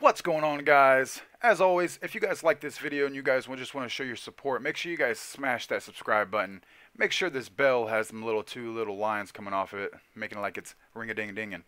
What's going on guys? As always, if you guys like this video and you guys just want to show your support, make sure you guys smash that subscribe button. Make sure this bell has some little two little lines coming off of it, making it like it's ring-a-ding-dinging.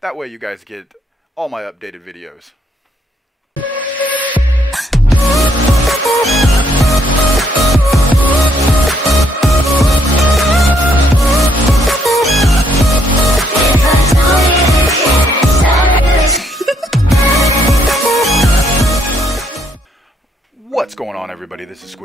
That way you guys get all my updated videos.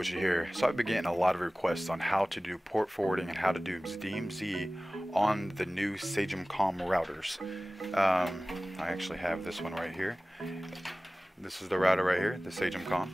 Squishy here. So I've been getting a lot of requests on how to do port forwarding and how to do DMZ on the new Sagemcom routers. Um, I actually have this one right here. This is the router right here, the Sagemcom.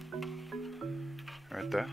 Right there.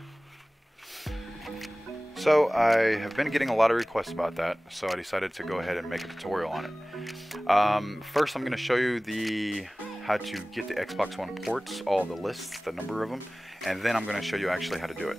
So I have been getting a lot of requests about that, so I decided to go ahead and make a tutorial on it. Um, first I'm going to show you the how to get the Xbox One ports, all the lists, the number of them, and then I'm going to show you actually how to do it.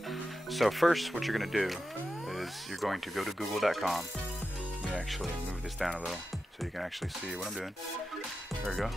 So first, what you're going to do is you're going to go to google.com. Let me actually move this down a little so you can actually see what I'm doing. There we go.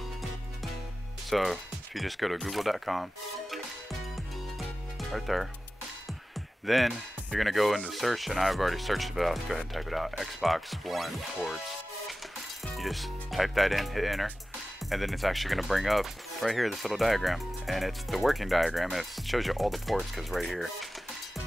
So if you just go to google.com, right there, then you're going to go into search, and I've already searched it, but I'll go ahead and type it out, Xbox One ports. You just type that in, hit enter, and then it's actually going to bring up right here this little diagram. And it's the working diagram and it shows you all the ports because right here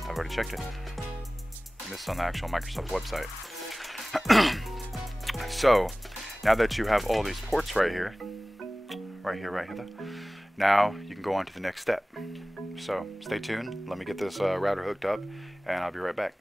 I've already checked it. And this is on the actual Microsoft website. So now that you have all these ports right here right here right here now you can go on to the next step. So stay tuned. Let me get this uh, router hooked up and I'll be right back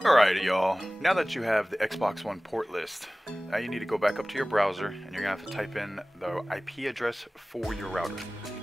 Alrighty y'all, now that you have the Xbox One port list, now you need to go back up to your browser and you're going to have to type in the IP address for your router,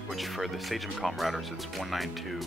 which for the Sagemcom routers it's 192.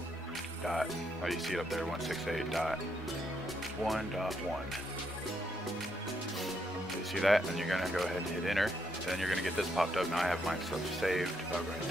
Dot, oh you see it up there, 168.1.1. You see that? And you're going to go ahead and hit enter. Then you're going to get this popped up. Now I have mine stuff saved. I'll go ahead and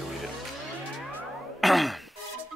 delete it.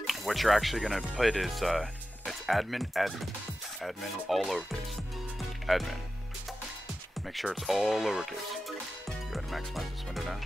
what you're actually going to put is, uh, it's admin admin admin all lowercase. Admin. Make sure it's all lowercase. Go ahead and maximize this window now.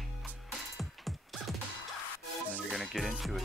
And then you're to get into it.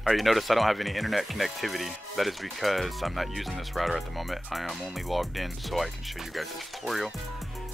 Alright, you notice I don't have any internet connectivity. That is because I'm not using this router at the moment. I am only logged in so I can show you guys this tutorial.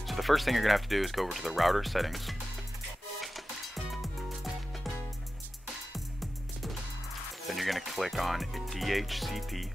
So the first thing you're to have to do is go over to the router settings. Then you're to click on DHCP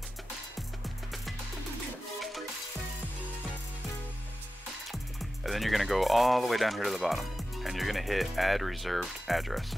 And then you're to go all the way down here to the bottom. And you're to hit add reserved address.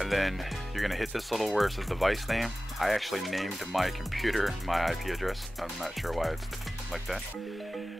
And then you're to hit this little where it says device name. I actually named my computer my IP address. I'm not sure why it's like that.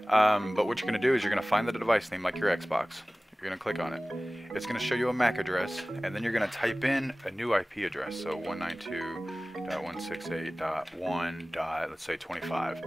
Um, but what you're to do is you're to find the device name like your Xbox. You're going to click on it. It's going to show you a MAC address, and then you're going to type in a new IP address. So 192.168.1. let's say 25.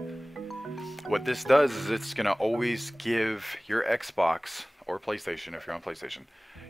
What this does is it's going to always give your Xbox or PlayStation, if you're on PlayStation,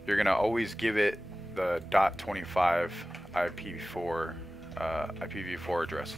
you're going to always give it the .25 IPv4 uh, IPv4 address.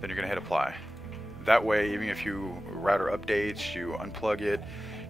Then you're going to hit apply. That way, even if you router updates, you unplug it,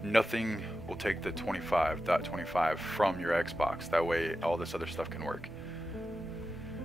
nothing will take the 25.25 from your Xbox. That way all this other stuff can work.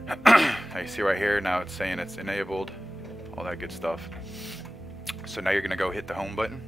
now you see right here, now it's saying it's enabled, all that good stuff. So now you're going to go hit the home button.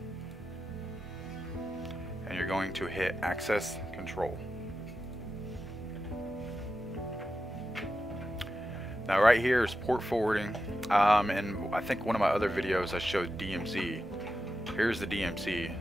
And you're going to hit access control. Now right here is port forwarding. Um, and I think one of my other videos I showed DMZ. Here's the DMZ.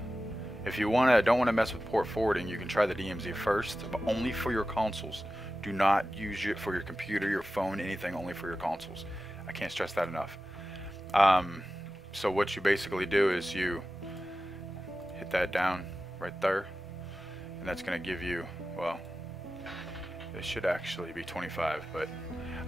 If you wanna don't want to mess with port forwarding, you can try the DMZ first, but only for your consoles. Do not use it for your computer, your phone, anything, only for your consoles. I can't stress that enough. Um, so what you basically do is you hit that down right there, and that's going to give you, well, it should actually be 25, but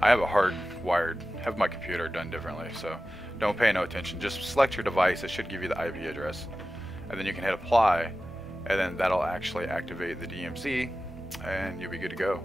I have a hard wired, have my computer done differently, so don't pay no attention. Just select your device, it should give you the IP address and then you can hit apply and then that'll actually activate the DMZ and you'll be good to go.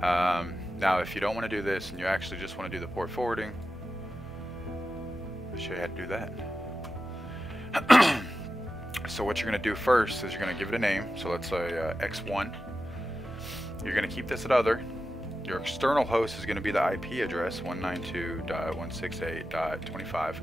Um, now if you don't want to do this and you actually just want to do the port forwarding, I'll show you how to do that. So what you're going to do first is you're going to give it a name. So let's say uh, X1. You're going to keep this at other. Your external host is going to be the IP address 192.168.25.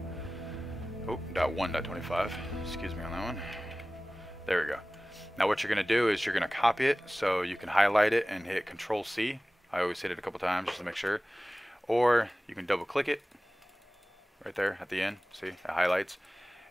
Oh, dot one dot 25. Excuse me on that one. There we go. Now what you're going to do is you're going to copy it so you can highlight it and hit Control C. I always hit it a couple times just to make sure. Or you can double click it right there at the end. See, it highlights.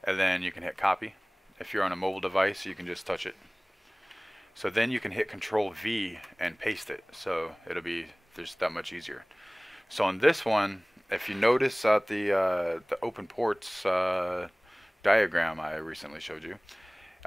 And then you can hit copy. If you're on a mobile device, you can just touch it. So then you can hit Control V and paste it. So it'll be just that much easier. So on this one, if you notice at the uh, the open ports uh, diagram I recently showed you,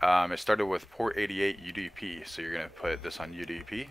um, it started with port 88 UDP. So you're going to put this on UDP.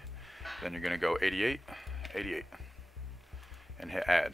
Then you're going to go 88, 88, and hit add.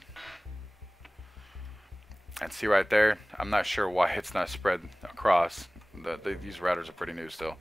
And see right there, I'm not sure why it's not spread across. The, the, these routers are pretty new still.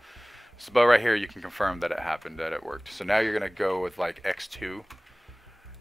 So, but right here you can confirm that it happened, that it worked. So now you're going to go with like X2.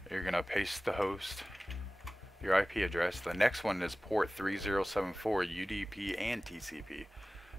You're going to paste the host, your IP address. The next one is port 3074 UDP and TCP.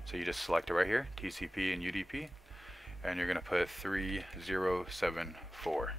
So you just select it right here, TCP and UDP. And you're going to put 3074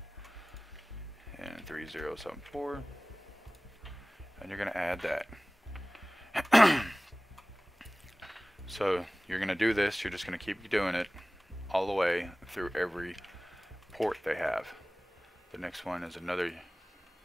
and 3074 and you're going to add that. so you're going to do this, you're just going to keep doing it all the way through every port they have. The next one is another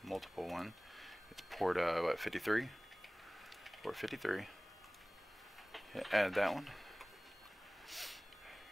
multiple one. Port uh, what 53, port 53. add that one.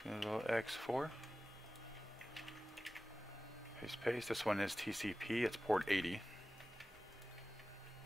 a little X4. Paste paste. This one is TCP. It's port 80.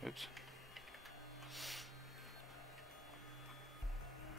Oops.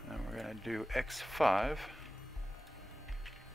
And we're to do X5.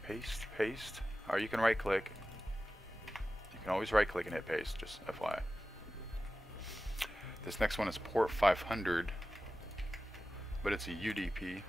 Paste, paste. Or you can right click. You can always right click and hit paste, just FYI. This next one is port 500, but it's a UDP.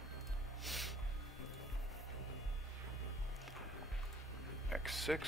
X6,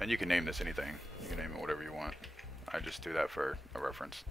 and you can name this anything. You can name it whatever you want. I just do that for a reference.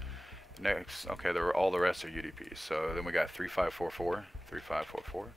Next, okay, there were all the rest are UDPs. So then we got 3544, 3544,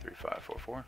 3544.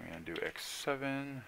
We're going to do X7.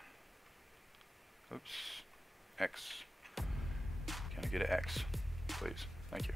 Oops. X. Get an X, please? Thank you.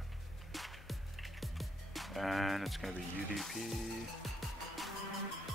And it's going to be UDP.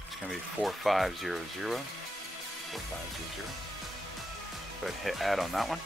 It's going to be 4500. 4500 go hit add on that one.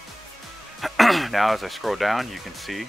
now as I scroll down, you can see,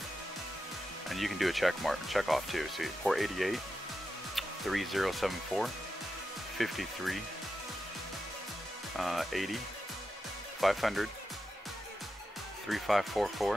and you can do a check mark, check off too. See, port 88, 3074, 53, uh, 80, 500, 3544,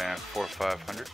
and 4500,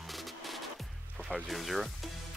4500.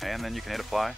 And then you can hit apply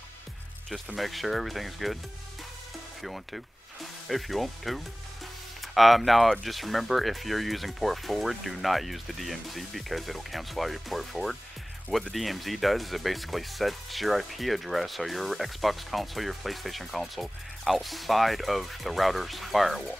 just to make sure everything is good if you want to. If you want to. Um, now, just remember, if you're using port forward, do not use the DMZ because it'll cancel out your port forward. What the DMZ does is it basically sets your IP address, or your Xbox console, your PlayStation console, outside of the router's firewall.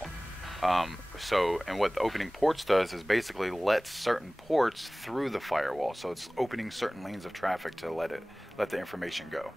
Um, so, and what the opening ports does is basically let certain ports through the firewall. So it's opening certain lanes of traffic to let it, let the information go.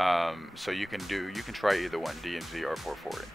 Um, so you can do, you can try either one, DMZ or port forwarding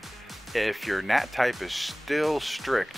if your NAT type is still strict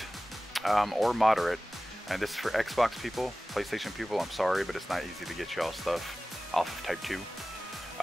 um, or moderate, and this is for Xbox people, PlayStation people, I'm sorry, but it's not easy to get y'all stuff off of Type 2.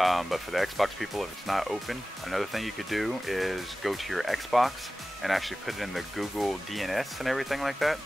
Um, but for the Xbox people, if it's not open, another thing you could do is go to your Xbox and actually put it in the Google DNS and everything like that.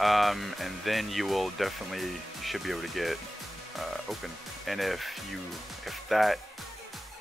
Um, and then you will definitely, you should be able to get uh, open. And if you, if that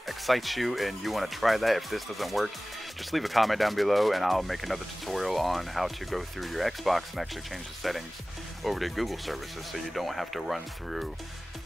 excites you and you want to try that, if this doesn't work, just leave a comment down below and I'll make another tutorial on how to go through your Xbox and actually change the settings over to Google services so you don't have to run through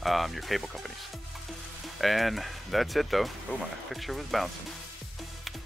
um, your cable companies. And that's it though. Oh, my picture was bouncing.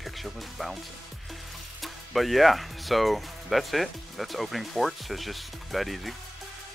Picture was bouncing. But yeah, so that's it. That's opening ports. It's just that easy.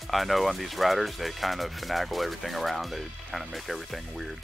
I know on these routers, they kind of finagle everything around. They kind of make everything weird,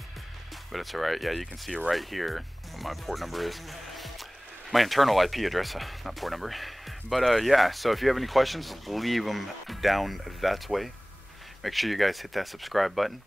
but it's all right. Yeah, you can see right here what my port number is. My internal IP address, uh, not port number. But uh, yeah, so if you have any questions, leave them down that way. Make sure you guys hit that subscribe button.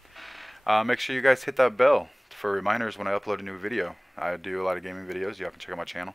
Uh, make sure you guys hit that bell for reminders when I upload a new video. I do a lot of gaming videos. Y'all can check out my channel.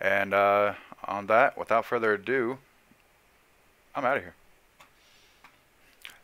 And uh, on that, without further ado, I'm out of here.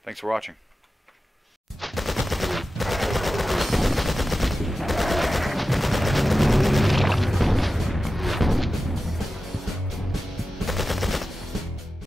Thanks for watching.